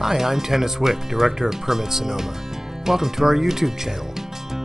Hi, I'm Tennis Wick, Director of Permit Sonoma. Welcome to our YouTube channel.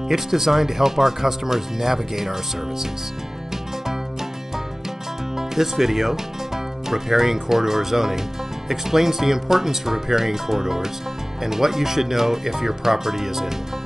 It's designed to help our customers navigate our services. This video, Riparian Corridor Zoning, explains the importance of riparian corridors and what you should know if your property is in one.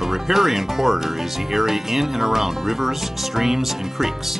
A riparian corridor is the area in and around rivers, streams, and creeks.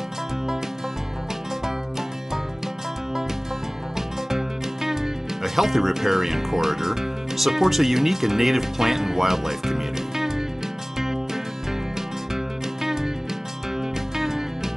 A healthy riparian corridor supports a unique and native plant and wildlife community.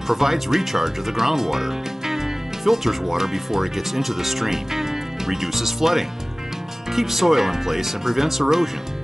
Provides recharge of the groundwater. Filters water before it gets into the stream. Reduces flooding. Keeps soil in place and prevents erosion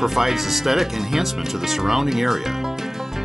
provides aesthetic enhancement to the surrounding area,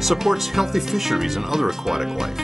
supports healthy fisheries and other aquatic life,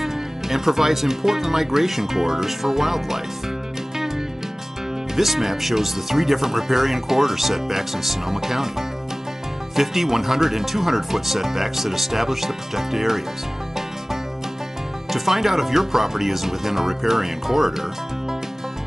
and provides important migration corridors for wildlife. This map shows the three different riparian corridor setbacks in Sonoma County. 50, 100, and 200 foot setbacks that establish the protected areas. To find out if your property is within a riparian corridor,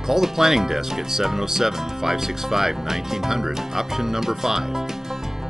call the planning desk at 707 565 1900, option number 5.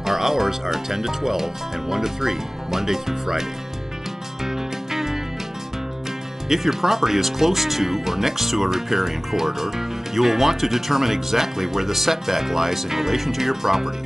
Our hours are 10 to 12 and 1 to 3, Monday through Friday. If your property is close to or next to a riparian corridor, you will want to determine exactly where the setback lies in relation to your property.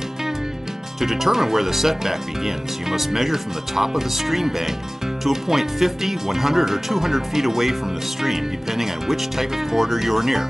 To determine where the setback begins, you must measure from the top of the stream bank to a point 50, 100, or 200 feet away from the stream, depending on which type of corridor you are near.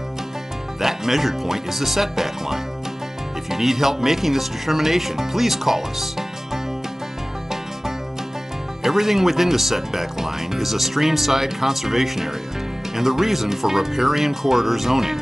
That measured point is the setback line. If you need help making this determination, please call us. Everything within the setback line is a streamside conservation area and the reason for riparian corridor zoning.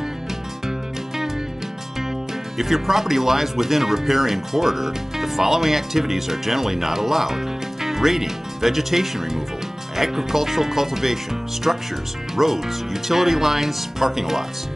If your property lies within a riparian corridor, the following activities are generally not allowed. Grading, vegetation removal, agricultural cultivation, structures, roads, utility lines, parking lots.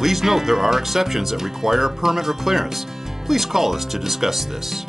Please note there are exceptions that require a permit or clearance. Please call us to discuss this.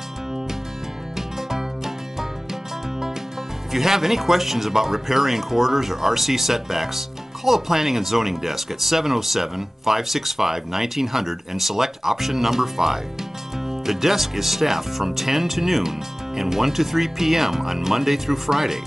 If you have any questions about riparian corridors or RC setbacks, call the Planning and Zoning Desk at 707 565 1900 and select option number 5. The desk is staffed from 10 to noon and 1 to 3 p.m. on Monday through Friday.